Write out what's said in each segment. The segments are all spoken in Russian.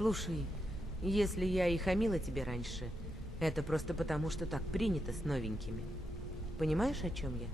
Слушай, если я и хамила тебе раньше, это просто потому, что так принято с новенькими. Понимаешь, о чем я?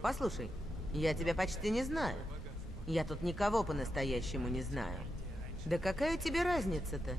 Послушай, я тебя почти не знаю. Я тут никого по-настоящему не знаю. Да какая тебе разница-то?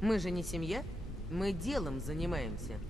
Мы же не семья, мы делом занимаемся.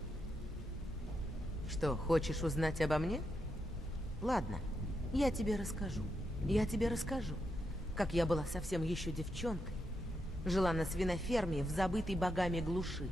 Что, хочешь узнать обо мне? Ладно, я тебе расскажу. Я тебе расскажу, как я была совсем еще девчонкой. Жила на свиноферме в забытой богами глуши.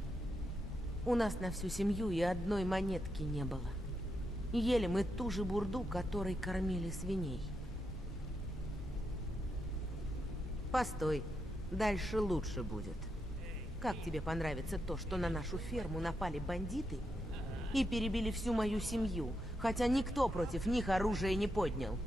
У нас на всю семью и одной монетки не было. Ели мы ту же бурду, которой кормили свиней. Постой, дальше лучше будет. Как тебе понравится то, что на нашу ферму напали бандиты и перебили всю мою семью, хотя никто против них оружие не поднял?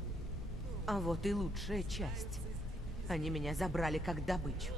А вот и лучшая часть. Они меня забрали как добычу.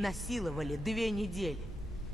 Насиловали две недели.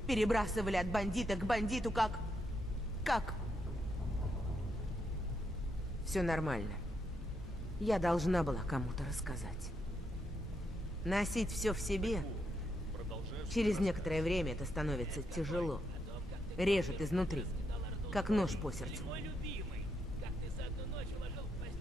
Перебрасывали от бандита к бандиту как... Как... Все нормально. Я должна была кому-то рассказать. Носить все в себе... Через некоторое время это становится тяжело. Режет изнутри, как нож по сердцу.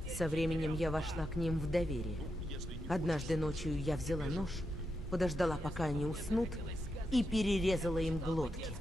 Со временем я вошла к ним в доверие. Однажды ночью я взяла нож, подождала, пока они уснут, и перерезала им глотки.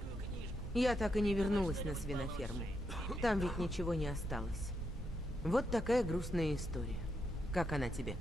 Я так и не вернулась на свиноферму. Там ведь ничего не осталось. Вот такая грустная история. Как она тебе?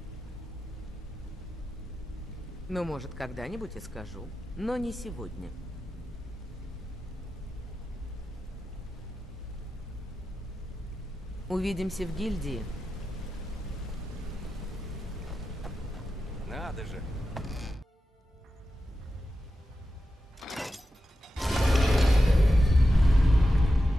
Ну, может, когда-нибудь и скажу, но не сегодня. Увидимся в гильдии. Надо же.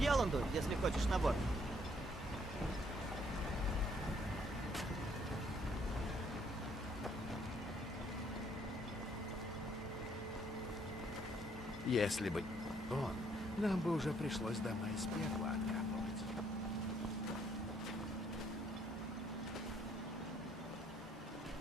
Гьяланду, если хочешь на борт. Если бы он, нам бы уже пришлось дома из пекла откапывать.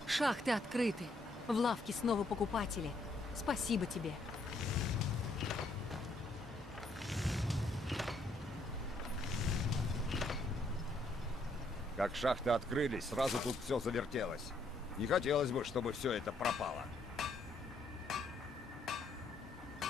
Шахты открыты. В лавке снова покупатели. Спасибо тебе. Как шахты открылись, сразу тут все завертелось. Не хотелось бы, чтобы все это пропало.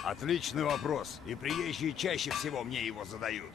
Отличный вопрос, и приезжие чаще всего мне его задают.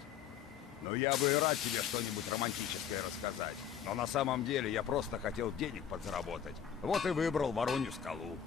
Ну, я бы и рад тебе что-нибудь романтическое рассказать. Но на самом деле я просто хотел денег подзаработать. Вот и выбрал Воронью скалу.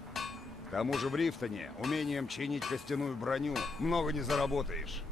К тому же в Рифтоне умением чинить костяную броню много не заработаешь.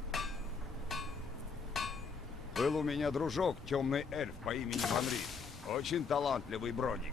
Был у меня дружок, темный эльф по имени Ванри. Очень талантливый броник.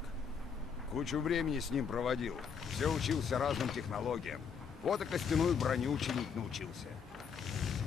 Кучу времени с ним проводил. Все учился разным технологиям. Вот и костяную броню чинить научился.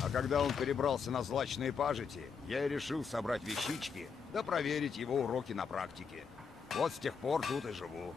А когда он перебрался на злачные пажити, я и решил собрать вещички, да проверить его уроки на практике. Вот с тех пор тут и живу.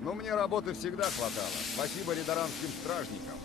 Но мне работы всегда хватало. Спасибо ридаранским стражникам.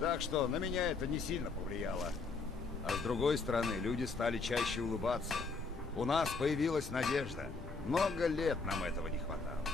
Так что на меня это не сильно повлияло. А с другой стороны, люди стали чаще улыбаться. У нас появилась надежда. Много лет нам этого не хватало.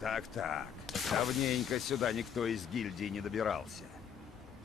Так-так, давненько сюда никто из гильдии не добирался.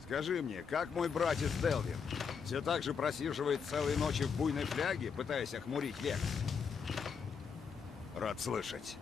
Скажи мне, как мой братец Делвин? Все так же просиживает целые ночи в буйной фляге, пытаясь охмурить век? Рад слышать.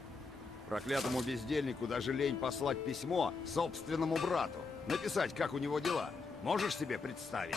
Проклятому бездельнику даже лень послать письмо собственному брату. Написать, как у него дела. Можешь себе представить?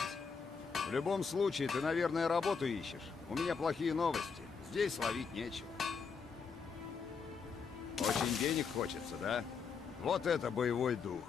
В любом случае, ты, наверное, работу ищешь. У меня плохие новости. Здесь ловить нечего. Очень денег хочется, да? Вот это боевой дух.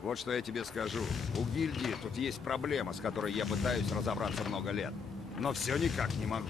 Вот что я тебе скажу. У гильдии тут есть проблема, с которой я пытаюсь разобраться много лет. Но все никак не могу.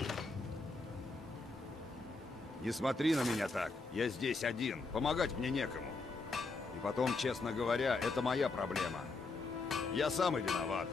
Не смотри на меня так. Я здесь один. Помогать мне некому. И потом, честно говоря, это моя проблема. Я сам и виноват.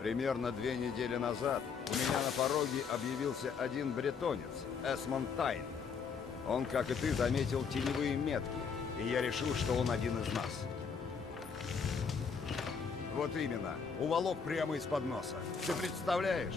Примерно две недели назад у меня на пороге объявился один бретонец, Эсмон Тайн. Он, как и ты, заметил теневые метки, и я решил, что он один из нас. Вот именно, уволок прямо из-под носа. Ты представляешь?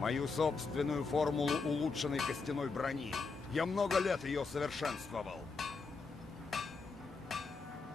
Мою собственную формулу улучшенной костяной брони. Я много лет ее совершенствовал.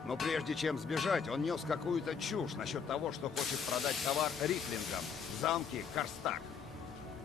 Но прежде чем сбежать, он нес какую-то чушь насчет того, что хочет продать товар риклингам в замке Карстак.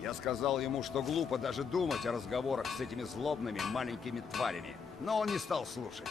Я сказал ему, что глупо даже думать о разговорах с этими злобными маленькими тварями, но он не стал слушать.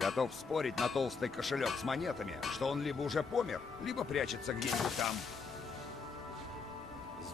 Готов спорить на толстый кошелек с монетами, что он либо уже помер, либо прячется где-нибудь там.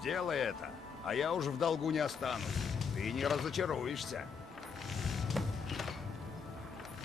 Сделай это, а я уже в долгу не останусь. Ты не разочаруешься.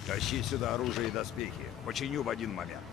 Тащи сюда оружие и доспехи. Починю в один момент.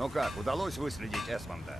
Ну как, удалось выследить Эсмонда?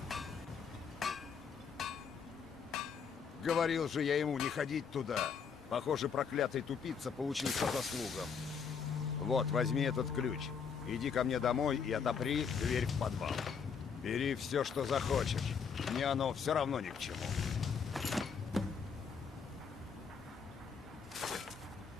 Говорил же я ему не ходить туда. Похоже, проклятый тупица получил по заслугам. Вот, возьми этот ключ. Иди ко мне домой и отопри дверь в подвал. Бери все, что захочешь. Мне оно все равно ни к чему.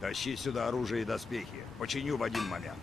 Тащи сюда оружие и доспехи. Починю в один момент.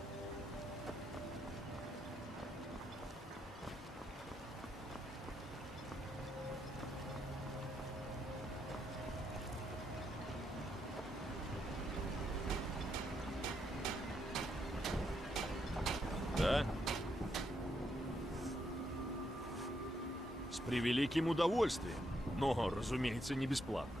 Превеликим удовольствием, но, разумеется, не бесплатно.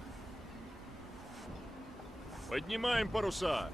Поднимаем паруса!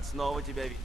Рад снова тебя видеть.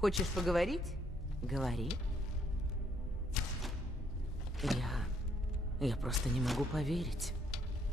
Хочешь поговорить? Говори. Я... Я просто не могу поверить.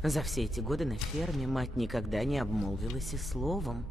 За все эти годы на ферме мать никогда не обмолвилась и словом.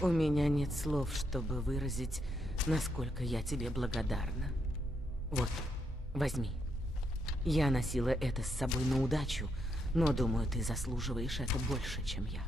У меня нет слов, чтобы выразить, насколько я тебе благодарна. Вот, возьми. Я носила это с собой на удачу, но думаю, ты заслуживаешь это больше, чем я.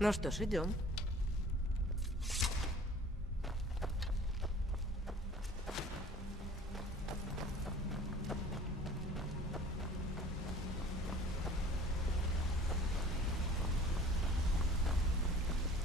Ну что ж, идем.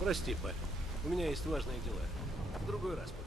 Прости, парень. У меня есть важные дела. В другой раз поговорим.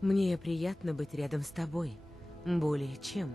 Мне приятно быть рядом с тобой. Более чем.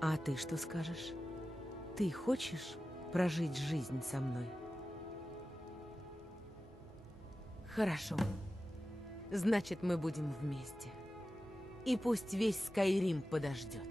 А ты что скажешь? Ты хочешь прожить жизнь со мной? Хорошо. Значит, мы будем вместе. И пусть весь Скайрим подождет.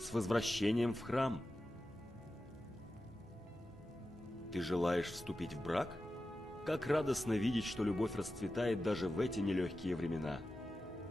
С возвращением в храм. Ты желаешь вступить в брак? Как радостно видеть, что любовь расцветает даже в эти нелегкие времена.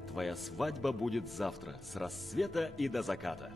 Твоя свадьба будет завтра, с рассвета и до заката.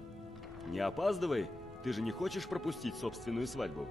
Не опаздывай, ты же не хочешь пропустить собственную свадьбу.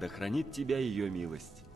Да хранит тебя ее милость.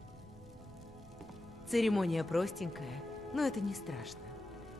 Церемония простенькая, но это не страшно.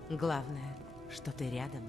Главное, что ты рядом.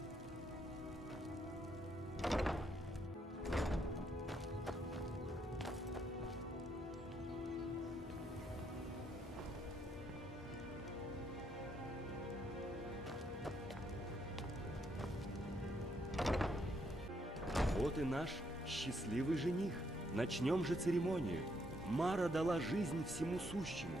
Вот и наш счастливый жених. Начнем же церемонию. Мара дала жизнь всему сущему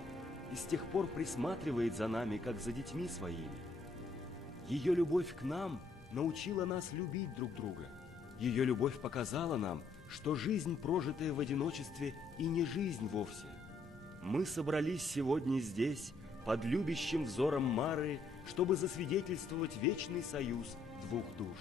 и с тех пор присматривает за нами, как за детьми своими. Ее любовь к нам научила нас любить друг друга. Ее любовь показала нам, что жизнь, прожитая в одиночестве, и не жизнь вовсе. Мы собрались сегодня здесь, под любящим взором Мары, чтобы засвидетельствовать вечный союз двух душ.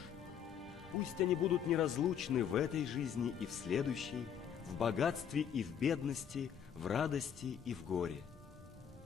Пусть они будут неразлучны в этой жизни и в следующей, в богатстве и в бедности, в радости и в горе.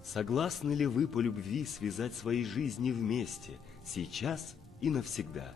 Согласны ли вы по любви связать свои жизни вместе, сейчас и навсегда?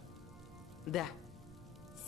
Да,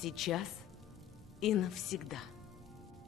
сейчас и навсегда.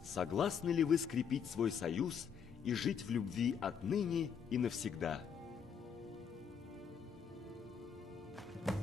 Согласны ли вы скрепить свой союз и жить в любви отныне и навсегда?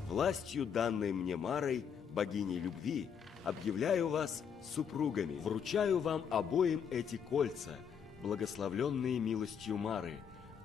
Властью, данной мне Марой, богиней любви, объявляю вас супругами. Вручаю вам обоим эти кольца, благословленные милостью Мары.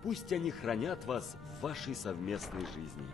Пусть они хранят вас в вашей совместной жизни.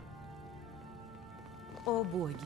О боги,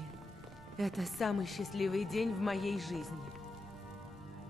это самый счастливый день в моей жизни.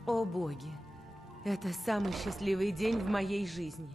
О боги, Это самый счастливый день в моей жизни.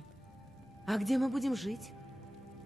А где мы будем жить?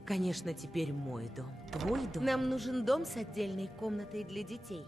Конечно, теперь мой дом. Твой дом. Нам нужен дом с отдельной комнатой для детей.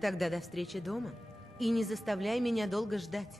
Тогда до встречи дома. И не заставляй меня долго ждать.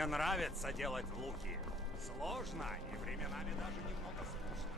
Мне нравится делать луки. Сложно и временами даже немного скучно.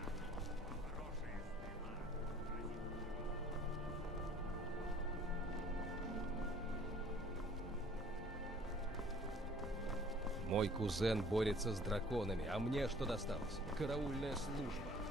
Мой кузен борется с драконами, а мне что досталось? Караульная служба.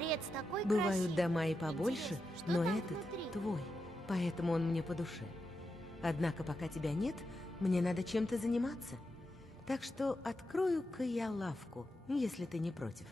Дворец такой Бывают красивый. дома и побольше, Интересно, что но этот внутри? твой. Поэтому он мне по душе. Однако пока тебя нет, мне надо чем-то заниматься. Так что открою-ка я лавку, если ты не против.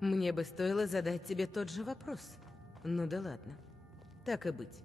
Мне бы стоило задать тебе тот же вопрос. Ну да ладно. Так и быть.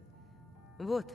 Вот,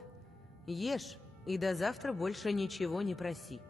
ешь, и до завтра больше ничего не проси.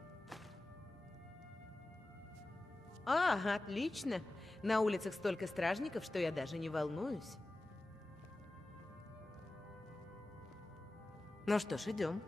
А, отлично. На улицах столько стражников, что я даже не волнуюсь. Ну что ж, идем.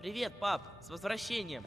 Привет, пап, с возвращением.